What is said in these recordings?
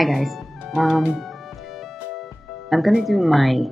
Hi guys. Um, I'm gonna do my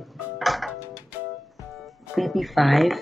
BB5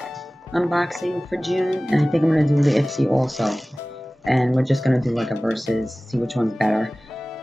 unboxing for June, and I think I'm gonna do the Ipsy also. And we're just gonna do like a versus, see which one's better,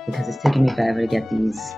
because it's taking me forever to get these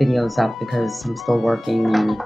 videos up because I'm still working and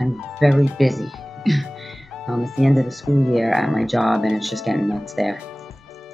I'm very busy. um, it's the end of the school year at my job, and it's just getting nuts there.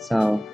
So,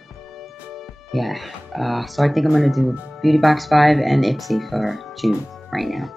yeah. Uh, so I think I'm gonna do Beauty Box 5 and Ipsy for June right now.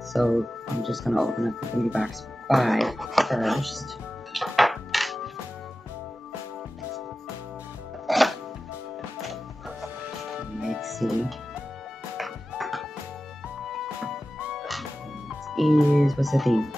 So I'm just gonna open up the Beauty Box 5 first. Let's see. It is, what's the theme?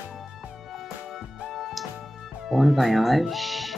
Bon Voyage,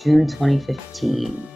June 2015.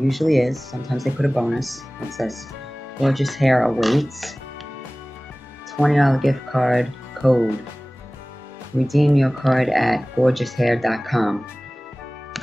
Usually is. Sometimes they put a bonus. It says gorgeous hair awaits. $20 gift card code. Redeem your card at gorgeoushair.com.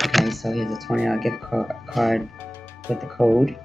Okay, so here's a $20 gift card with the code.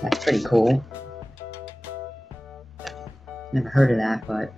That's pretty cool. Never heard of that, but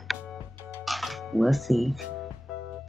we'll see.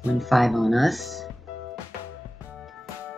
Win five on us.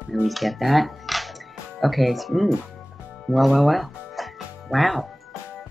I always get that. Okay, mm, well, well, well. Wow.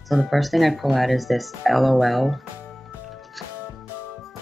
So the first thing I pull out is this LOL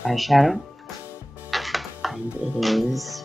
eyeshadow. And it is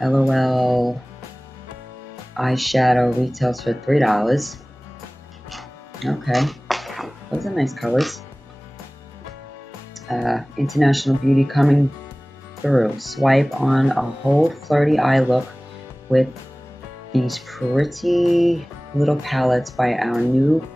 LOL eyeshadow retails for $3. Okay. Those are nice colors. Uh, International Beauty coming through. Swipe on a whole flirty eye look with these pretty little palettes by our new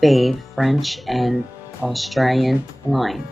fave French and Australian line.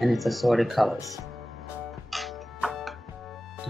And it's assorted colors.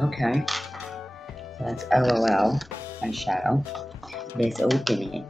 Okay. So that's LOL eyeshadow. Let's open it.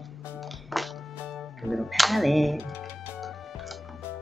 A little palette.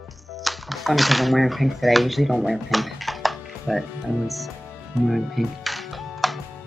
It's funny because I'm wearing pink today. I usually don't wear pink. But I was wearing pink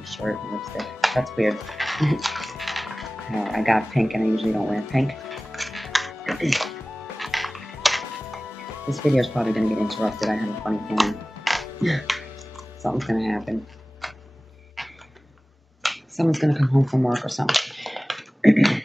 shirt lipstick. That's weird. I got pink and I usually don't wear pink. this video is probably going to get interrupted. I have a funny feeling. Something's going to happen. Someone's going to come home from work or something. okay,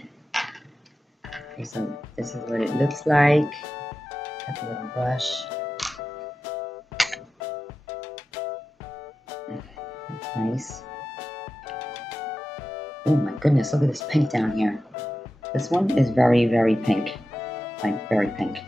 so this is what it looks like. Got the little brush. That's nice. Goodness, look at this pink down here. This one is very, very pink. Like, very pink.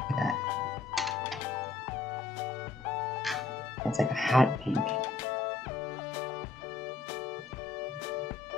Look at that. That's like a hot pink.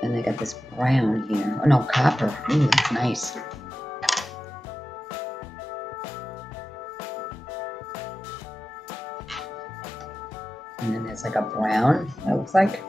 And they got this brown here. Oh no, copper. Ooh, that's nice. And then there's like a brown, it looks like.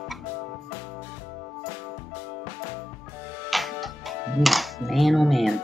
Man, oh man.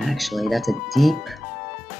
Actually, that's a deep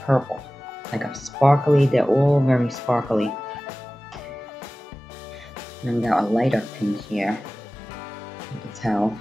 purple. Like a sparkly, they're all very sparkly. And then we got a lighter pink here. You can tell.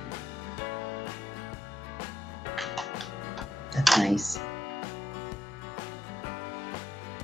That's nice.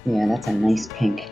Yeah, that's a nice pink.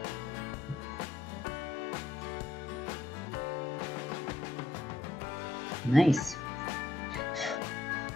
Nice.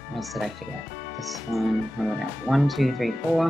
What else did I forget? This one, what do we got? One, two, three, four.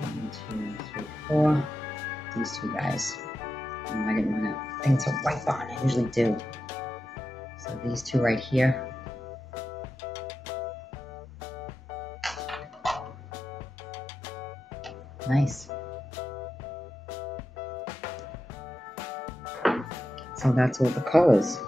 One, two, three, four. These two guys. Oh, I didn't want a thing to wipe on. I usually do. So these two right here. Nice. So that's all the colors.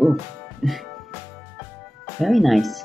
Ooh. Very nice.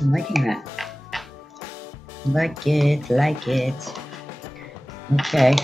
I'm liking that. Like it, like it. Okay.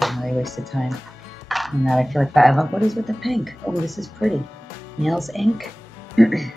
I wasted time. And that I feel like forever. What is with the pink? Oh, this is pretty. Nails Inc. it's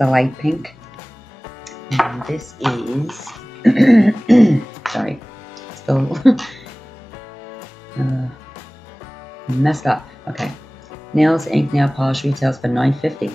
a light pink. And this is sorry, still uh, messed up. Okay, Nails Inc nail polish retails for 9.50.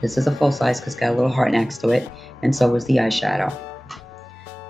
This is a full size because it's got a little heart next to it, and so was the eyeshadow.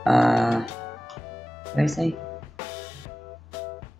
Uh, what did I say?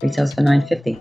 Retails for 9.50.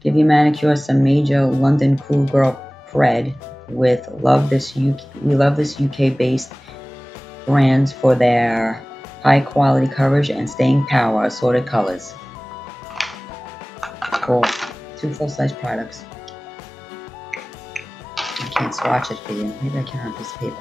Give your manicure some major London cool girl cred with love this UK. We love this UK based brands for their high quality coverage and staying power assorted colors. Cool. Two full size products. I can't swatch it for you. Maybe I can on a piece of paper.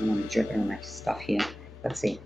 I want to drip it on my stuff here. Let's see.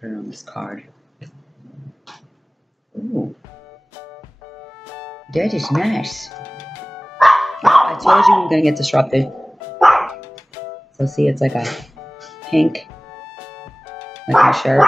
Put it on this card. Ooh. That is nice. I told you we are gonna get disrupted. So see, it's like a pink, like my shirt.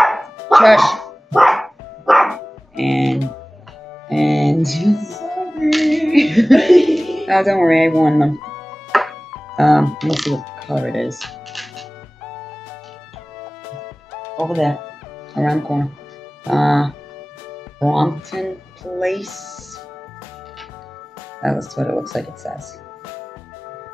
And, and, oh, don't worry, I won them. Um, let me see what color it is. Over there, around the corner. Uh, Brompton Place. That's what it looks like it says.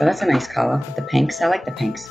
So that's a nice color with the pinks. I like the pinks.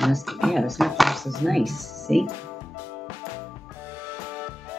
This, yeah, this necklace is nice. See?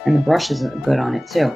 And the brush is good on it too.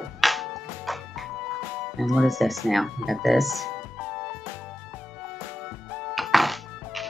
And what is this now? We got this.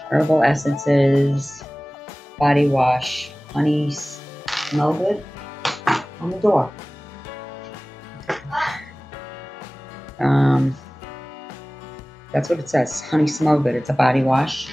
Herbal essences, body wash, honey smell good on the door. Um, that's what it says. Honey Smell Good. It's a body wash.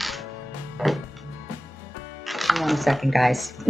Hold on a second, guys.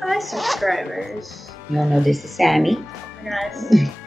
Hi, subscribers. You all know this is Sammy. Hi, guys.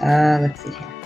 Uh, let's see here.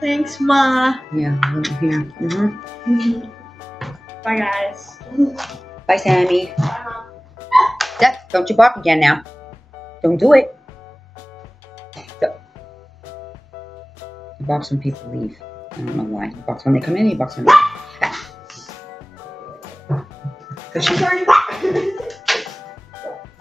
Thanks, Ma. Yeah, over here. Mm-hmm. Bye, guys. Bye, Sammy. Bye, Mom. That, don't you bark again now. Don't do it. He barks when people leave. I don't know why. He barks when they come in, he barks when they Cause she,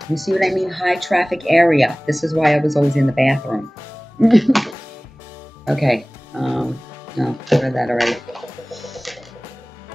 you see what I mean? High traffic area. This is why I was always in the bathroom. okay. Um, no, I read that already.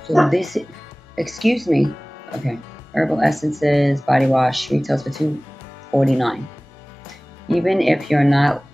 So this, excuse me. Okay. Herbal essences, body wash, retails for two forty nine. Even if you're not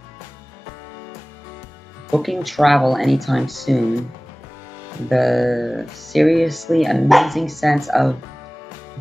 booking travel anytime soon, the seriously amazing scents of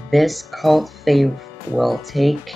this cult fave will take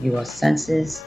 your senses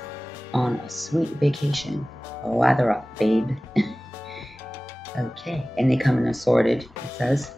on a sweet vacation. Lather up, babe. okay, and they come in assorted, it says.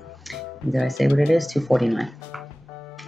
Did I say what it is? 249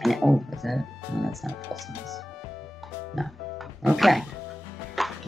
and it, oh, is that? No, that's not full size. No. Okay.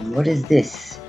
What is this?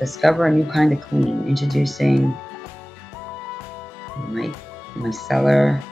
Discover a new kind of clean. Introducing my micellar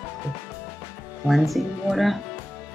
cleansing water.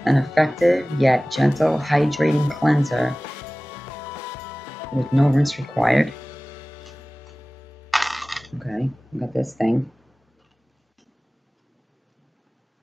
An effective yet gentle hydrating cleanser with no rinse required. Okay, we got this thing.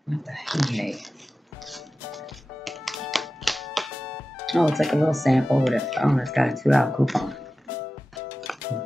What the heck? Oh, it's like a little sample with a, oh, it's got a $2 coupon.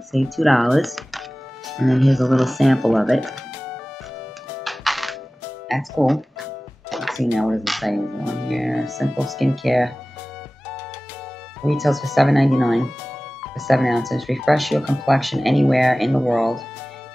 Save $2. And then here's a little sample of it. That's cool. Let's see now, what does it say on here? Simple skincare. Retails for $7.99 for 7 ounces. Refresh your complexion anywhere in the world.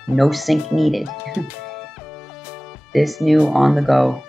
No sink needed. this new on-the-go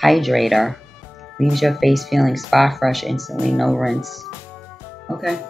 hydrator Leaves your face feeling spa fresh instantly, no rinse. Okay.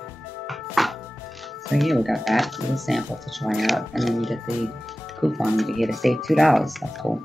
So here we got that little sample to try out, and then you get the coupon you get to save two dollars. That's cool.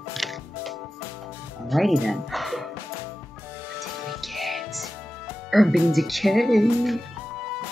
Alrighty then. What did we get? Urban Decay.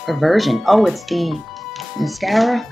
Perversion. Oh, it's the mascara.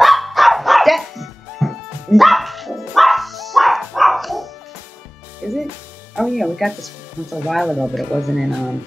Is it? Oh yeah, we got this once a while ago, but it wasn't in um.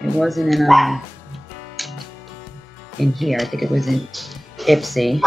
It wasn't in um. In here, I think it was in Ipsy.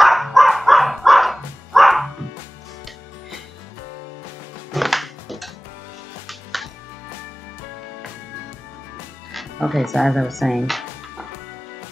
Okay, so as I was saying,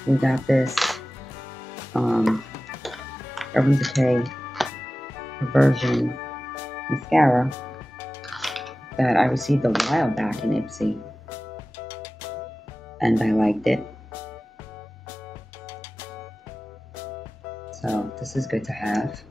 we got this um, Urban Decay version mascara that I received a while back in Ipsy. And I liked it. So this is good to have.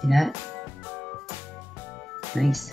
See that? Nice.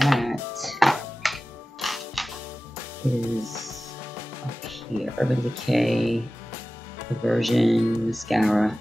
That is up here. Urban Decay version mascara.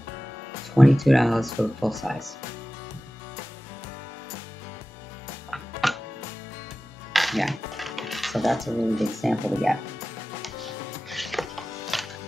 $22 for the full size. Yeah, so that's a really big sample to get.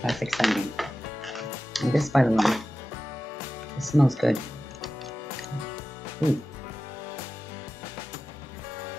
That's exciting. And this, by the way, this smells good. Ooh.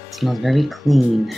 It smells very clean.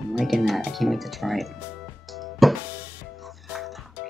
I'm liking that. I can't wait to try it.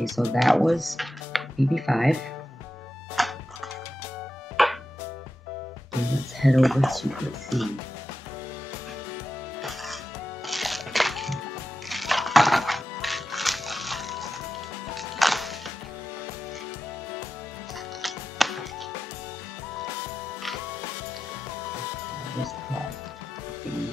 Okay, so that was BB5. And let's head over to card.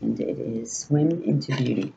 And it is Swim into Beauty.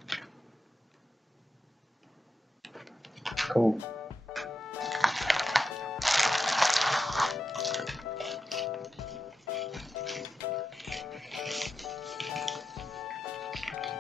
Cool.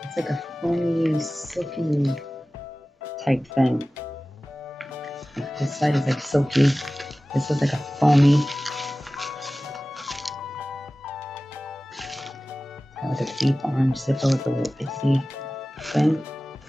It's like a foamy, silky type thing. This side is like silky. This is like a foamy. Got a deep orange zipper with a little itsy thing.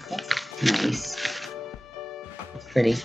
That's nice. Pretty.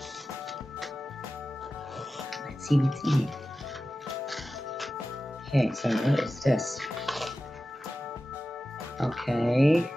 Let's see what's in it. Okay, so what is this? Okay.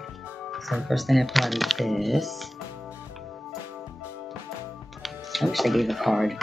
So first thing I put is this. I wish they gave a card.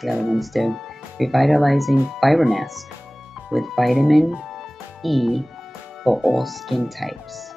The other ones do. Revitalizing Fiber Mask with vitamin E for all skin types.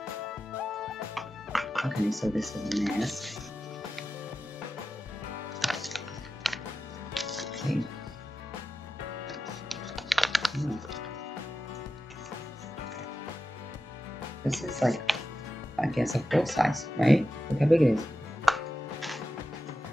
Okay, so this is a mask. Size, right? Look how big it is.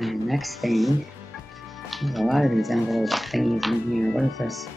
And the next thing, there's a lot of these envelope thingies in here. What is this?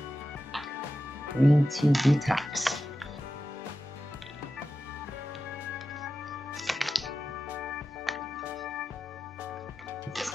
Green tea detox.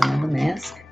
Another mask?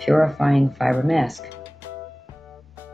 Purifying fiber mask.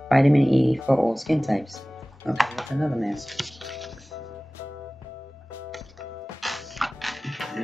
Vitamin E for all skin types. Okay, that's another mask.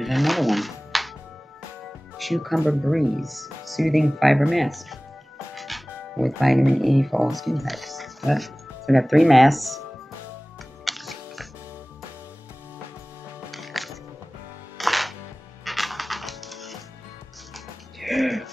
Another one. Cucumber Breeze Soothing Fiber Mask with vitamin E for all skin types. So we got three masks.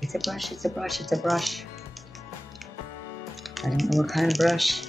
It's a brush, it's a brush, it's a brush. I don't know what kind of brush.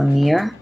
Lanier.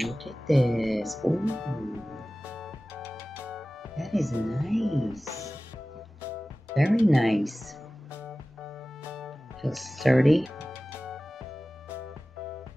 Look at this. Ooh. That is nice. Very nice. Feels sturdy.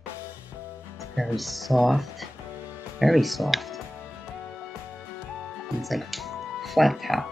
It's very soft. Very soft. It's like flat top.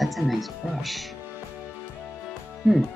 That's a nice brush. Hmm.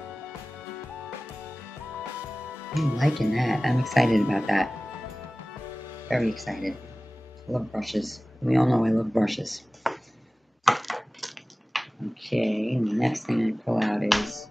I'm liking that. I'm excited about that. Very excited. I love brushes. We all know I love brushes. Okay, next thing I pull out is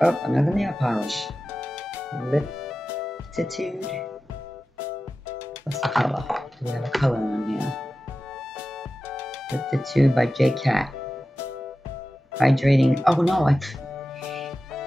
oh another nail polish. Liptitude. What's the color? Do we have a color on here? Liptitude by J Cat. Hydrating. Oh no, I.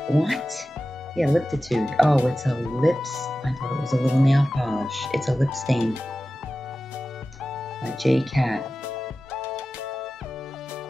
What? Yeah, Liptitude. Oh, it's a lips. I thought it was a little nail polish. It's a lip stain. By J Cat.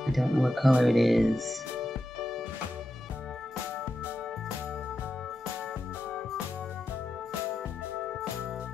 I don't know what color it is.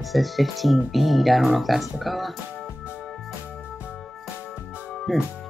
It says 15 bead. I don't know if that's the color. Hmm.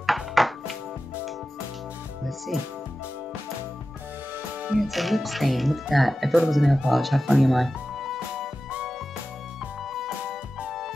Lip stain. Look at that. I thought it was a nail polish. How funny am I?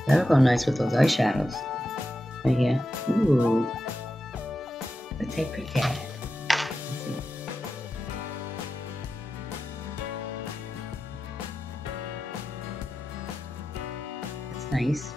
That'll go nice with those eyeshadows. Right here. Ooh. Let's say pretty. That's nice.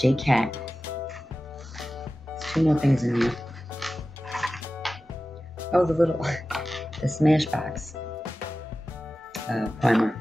J Cat. Two more things in here. Oh, the little, the Smashbox uh, primer.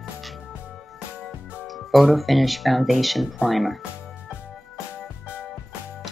Photo Finish Foundation Primer.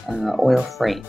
Uh, oil free.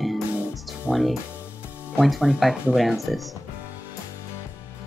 And it's 20, 0.25 fluid ounces.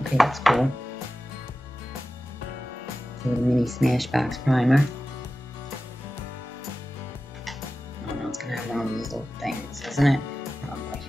Okay, that's cool. A mini Smashbox primer. Oh no, it's gonna have one of those little things, isn't it? Probably.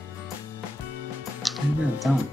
I don't know, don't.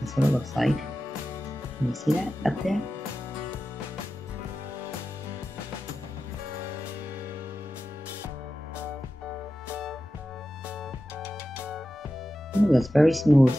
That's what it looks like. Can you see that up there? Ooh, that's very smooth.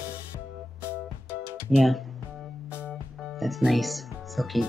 Yeah. Nice. Silky.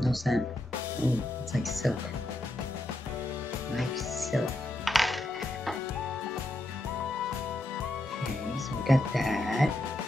No scent. Oh, it's like silk. Like silk. Okay, so we got that.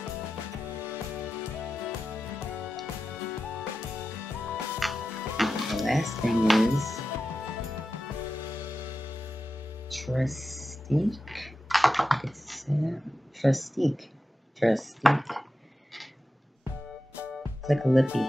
Like a lippy.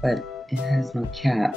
But it has no cap.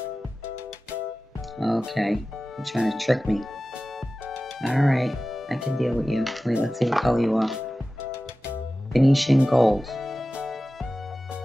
Okay. You're trying to trick me. Alright. I can deal with you. Wait, let's see what color you are. Venetian Gold.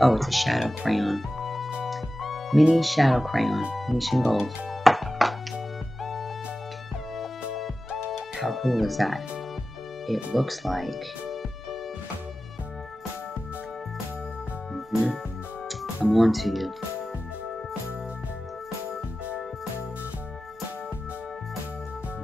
Oh, it's a shadow crayon. Mini shadow crayon. Venetian Gold. How cool is that? It looks like. I'm to you.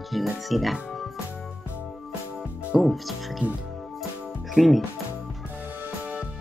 Okay, let's see that. Oh, it's freaking creamy.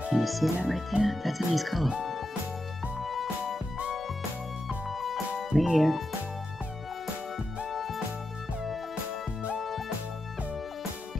Can you see that right there? That's a nice color. Right here.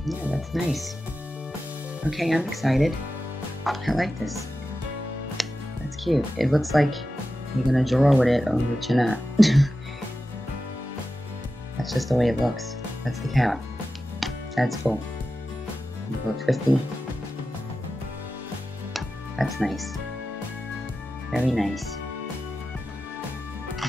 Yeah, that's nice. Okay, I'm excited. I like this. Cute. It looks like you're gonna draw with it, but you're not. That's just the way it looks. That's the cap. That's cool. A little twisty. That's nice. Very nice.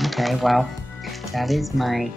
Okay, well, that is my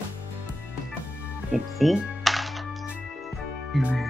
Ipsy. Uh,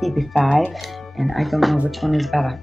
BB5, and I don't know which one is better.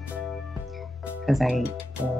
Because I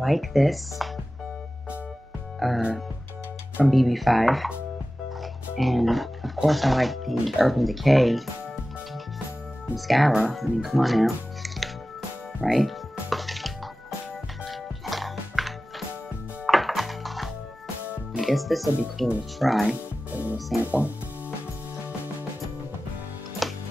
like this uh, from BB5. And of course, I like the Urban Decay mascara. I mean, come on now. Right? I guess this will be cool to try. A little sample.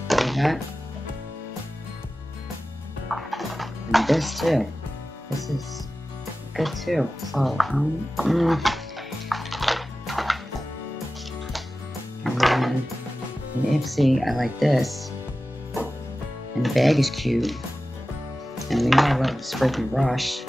See that? And this too. This is good too. So, um, mm. and then in Ipsy, I like this. And the bag is cute. And we have a freaking brush.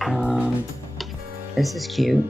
Um, this is cute.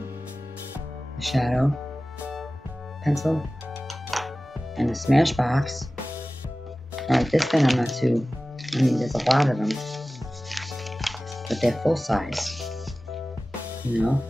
A shadow pencil and a Smashbox. Alright, this thing I'm not too, I mean, there's a lot of them, but they're full size, you know?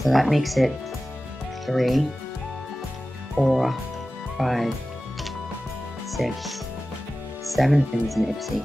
So that makes it three, four, five, six, seven things in Ipsy.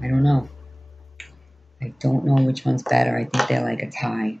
I don't know. I don't know which one's better. I think they're like a tie.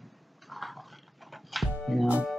You know?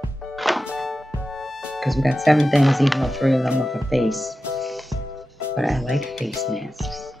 Because we got seven things, even though three of them are for face. But I like face masks.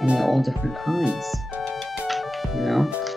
And they're all different kinds. You know?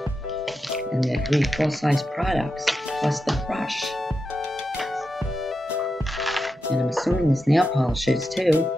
And they're three full-size products, plus the brush. And I'm assuming this nail polish is too.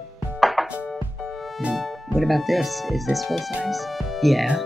And what about this? Is this full size? Yeah.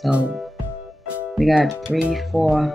So we got three, four,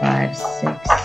five, six.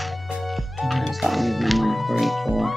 I'm starting with my mind. Three, four.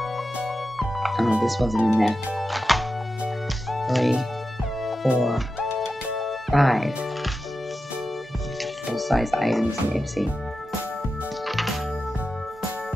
Oh this wasn't in there. Three, four, five. Full size items in Ipsy.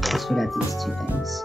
Plus we got these two things.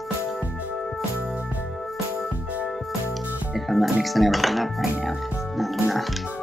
If I'm not mixing everything up right now. No.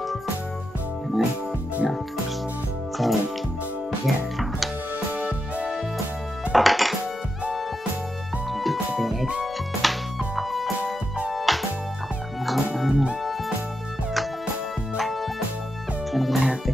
I'm gonna have to,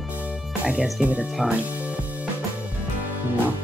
I guess, give it a try. You know,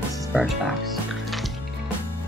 this is Birchbox.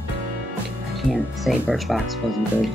I can't say Birchbox wasn't good.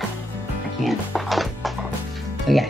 I can't. So yeah.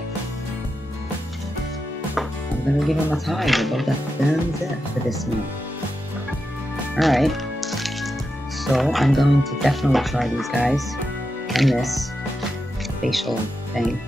I'm gonna give them a tie. They're both at thumbs up for this month. Alright. So I'm going to definitely try these guys and this facial thing.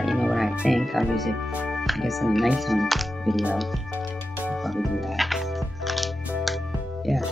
Let you know what I think. I'll use it I guess in a nighttime video. I'll probably do that. Yeah.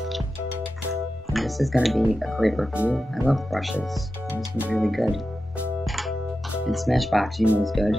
And this is gonna be a great review. I love brushes. This one's really good. And Smashbox, you know, is good.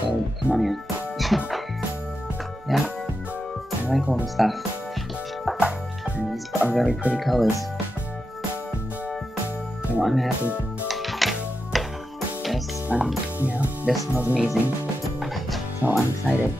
So come on in. yeah, I like all the stuff. And these are very pretty colors. So I'm happy. Um, you know, this smells amazing. So I'm excited.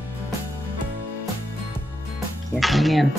Yes, I am.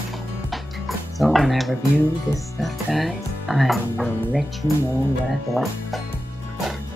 So when I review this stuff, guys, I will let you know what I thought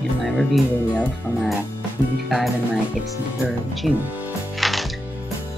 in my review video for my BB5 and my Ipsy for June.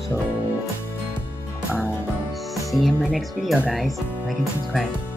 So, I'll see you in my next video, guys. Like and subscribe.